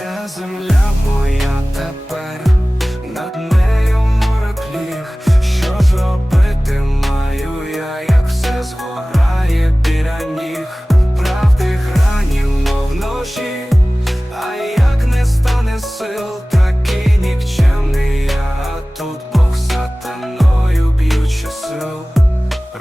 Земля моя тепер,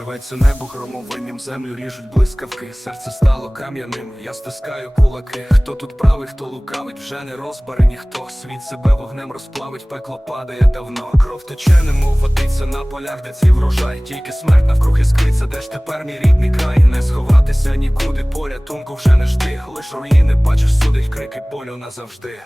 Рветься небо громовинням, землю ріжуть блискавки, серце стало кам'яним, я стискаю кулаки. Хто тут правий, хто лукавить, вже не розбере ніхто. Світ себе вогнем розплавить, пекло падає давно. Кров тече, немов водиться на полях, де ці врожай. Тільки смерть навкруг іскриться, де ж тепер мій рідний край. Не сховатися нікуди, порятунку вже не жди. Лиш руїни бачиш, судить крики болю назавжди.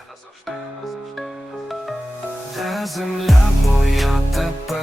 Де земля моя тепер,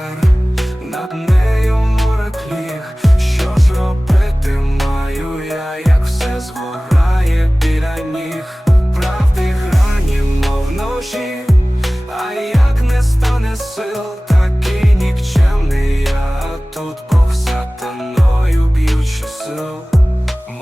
все згорає біля ніг. Правди грані, мов ножі, а як не стане сил,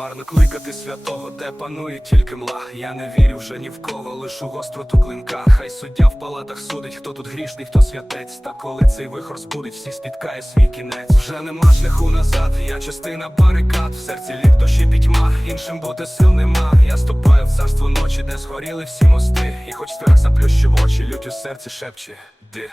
Марно кликати святого, де панує тільки мла. Я не вірю вже ні в кого, лишу гостроту клинка. Хай суддя в палатах судить, хто тут грішний, хто святець. Та коли цей вихор збудить, всі спіткає свій кінець. Вже нема шляху назад, я частина барикад, в серці лід душі пітьма, іншим бути сил нема. Я ступаю в царство ночі, де згоріли всі мости. І хоч страх заплющив очі, лють у серці шепче. Ди.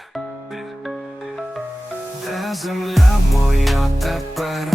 Де земля моя тепер,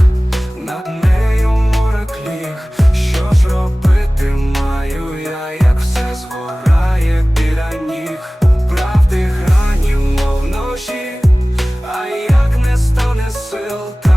стане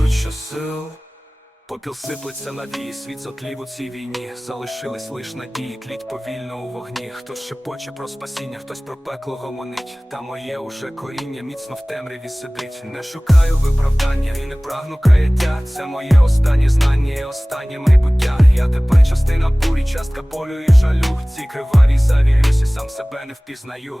Попіл сиплеться на вії, світ зотлів у цій війні. Залишились лиш надії, тліть повільно у вогні. Хтось шепоче про спасіння, хтось про пекло гомонить. Та моє уже коріння міцно в темряві сидить. Не шукаю виправдання і не прагну каяття. Це моє останнє знання і останнє майбуття. Я тепер частина бурі, частка болю і жалю. В цій кривавій завірюсь і сам себе не впізнаю.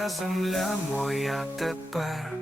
Де земля моя тепер,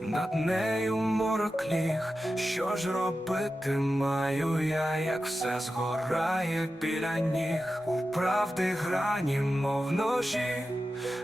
над нею морокліг. Що ж робити маю я, як все згорає біля ніг? У правди грані, мов ножі,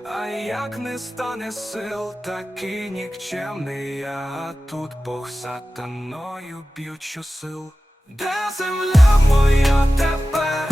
а як не стане сил, такий нікчемний я, тут Бог сатаною б'ючу сил. Де земля моя тепер?